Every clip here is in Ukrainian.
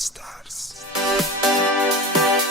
Stars.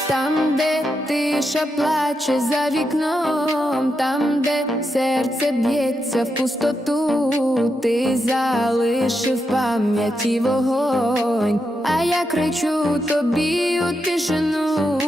Там, де тиша плаче за вікном, там, де серце б'ється в пустоту, ти залишив пам'яті вогонь, а я кричу тобі у тишину.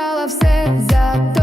віддала все за то.